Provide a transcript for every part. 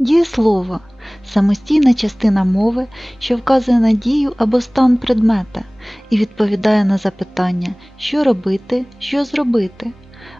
Дієслово самостійна частина мови, що вказує на дію або стан предмета і відповідає на запитання, що робити, що зробити.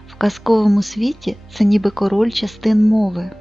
В казковому світі це ніби король частин мови.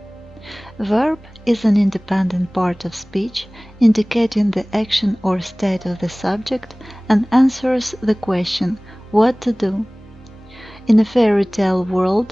Verb is an independent part of speech indicating the action or state of the subject and answers the question what to do. In a fairy tale world,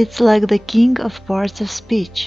it's like the king of parts of speech.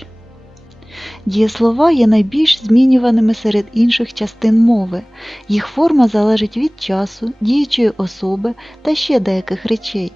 Дієслова є найбільш змінюваними серед інших частин мови. Їх форма залежить від часу, діючої особи та ще деяких речей.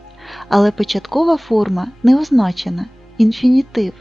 Але початкова форма не означена інфінітив,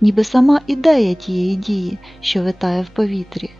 ніби сама ідея тієї дії, що витає в повітрі.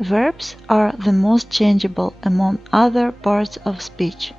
Verbs are the most changeable among other parts of speech.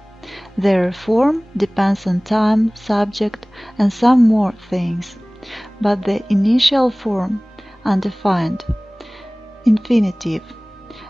Their form depends on time, subject, and some more things, but the initial form, undefined, infinitive,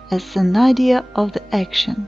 as an idea of the action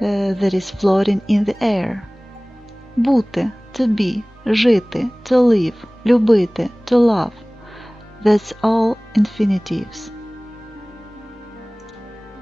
uh, that is floating in the air. Бути, to be, жити, to live, любити, to love. That's all infinitives.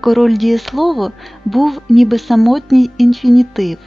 Король дієслово був ніби самотній інфінітив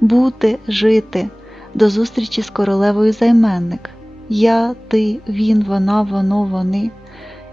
бути, жити, до зустрічі з королевою займенник я, ти, він, вона, воно, вони.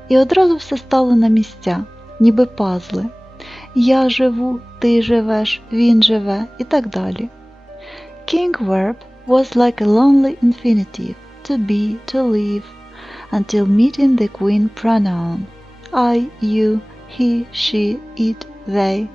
І одразу все стало на місця, ніби пазли. Я живу, ти живеш, він живе і так далі. King verb was like a lonely infinitive to be, to live, until meeting the queen pronoun I, you, he, she, it, they,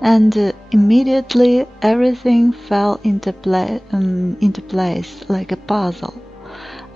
and uh, immediately everything fell into, pla- um, into place like a puzzle.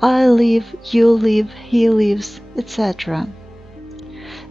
I live, you live, he lives, etc.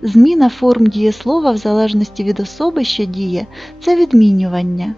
Зміна форм дієслова в залежності від особи, що діє, це відмінювання.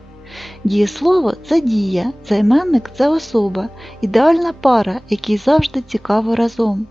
Дієслово це дія, займенник це особа, ідеальна пара, якій завжди цікаво разом.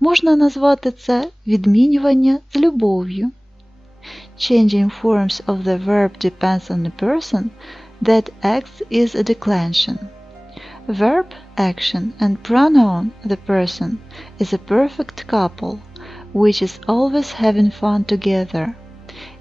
Можна назвати це відмінювання з любов'ю. Changing forms of the verb depends on the person that acts is a declension. Verb, action, and pronoun, the person, is a perfect couple, which is always having fun together.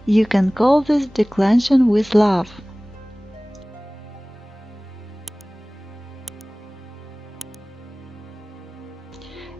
You can call this declension with love.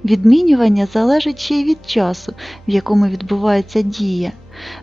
Відмінювання залежить ще й від часу, в якому відбувається дія.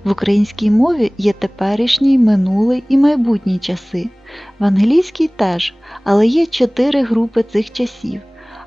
В українській мові є теперішній, минулий і майбутній часи. В англійській теж, але є чотири групи цих часів,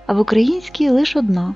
а в українській лише одна.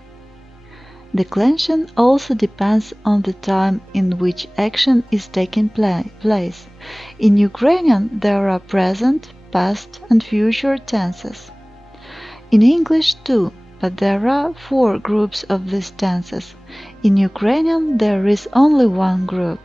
Declension also depends on the time in which action is taking place. In Ukrainian there are present, past and future tenses. In English too, there are four groups of these tenses. In Ukrainian there is only one group.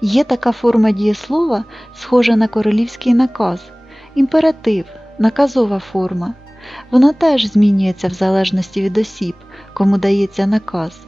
Є така форма дієслова, схожа на королівський наказ, імператив, наказова форма. Вона теж змінюється в залежності від осіб, кому дається наказ.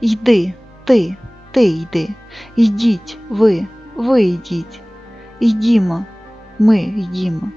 Йди, ти, ти йди, йдіть, ви, ви йдіть, йдімо, ми йдімо.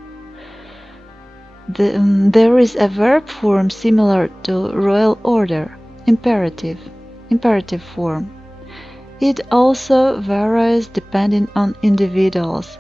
The- um, there is a verb form similar to royal order, imperative, imperative form. It also varies depending on individuals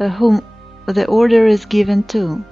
uh, whom the order is given to.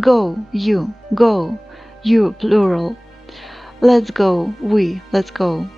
Go, you, go, you, plural. Let's go, we, let's go.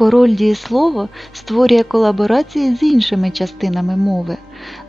Король дієслово створює колаборації з іншими частинами мови.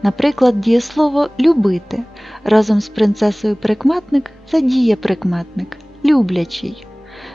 Наприклад, дієслово любити разом з принцесою прикметник це дієприкметник, люблячий.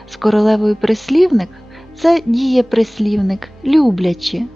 З королевою прислівник це дієприслівник, люблячі.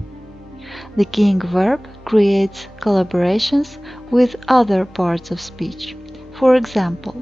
The king verb creates collaborations with other parts of speech. For example,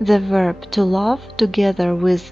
the verb to love together with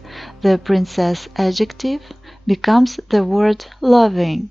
the princess adjective becomes the word loving.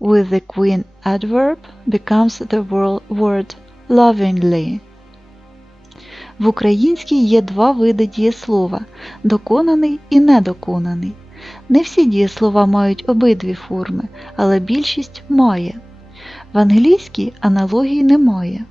With the queen adverb becomes the word lovingly. В українській є два види дієслова – доконаний і недоконаний. Не всі дієслова мають обидві форми, але більшість має. В англійській аналогії немає.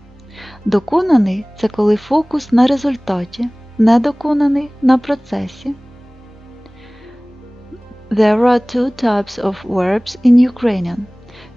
Доконаний це коли фокус на результаті, недоконаний на процесі. There are two types of verbs in Ukrainian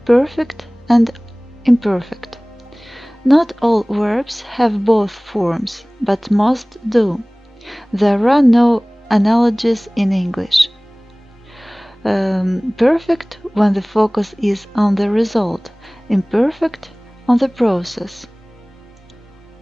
perfect and imperfect. Not all verbs have both forms, but most do. There are no analogies in English. Um, perfect when the focus is on the result, imperfect on the process.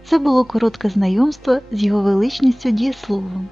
Це було коротке знайомство з його величністю дієсловом.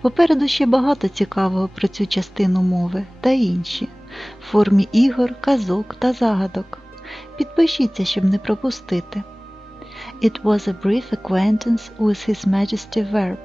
Попереду ще багато цікавого про цю частину мови та інші в формі ігор, казок та загадок. Підпишіться, щоб не пропустити. It was a brief acquaintance with His Majesty verb.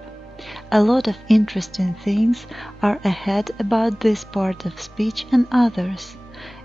A lot of interesting things are ahead about this part of speech and others,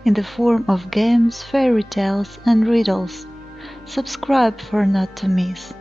in the form of games, fairy tales, and riddles. Subscribe for not to miss.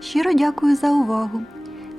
Щиро дякую за увагу.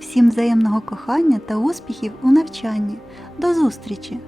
Всім взаємного кохання та успіхів у навчанні. До зустрічі!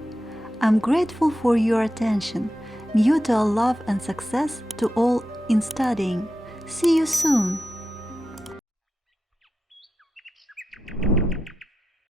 I'm grateful for your attention. Mutual love and success to all in studying. See you soon!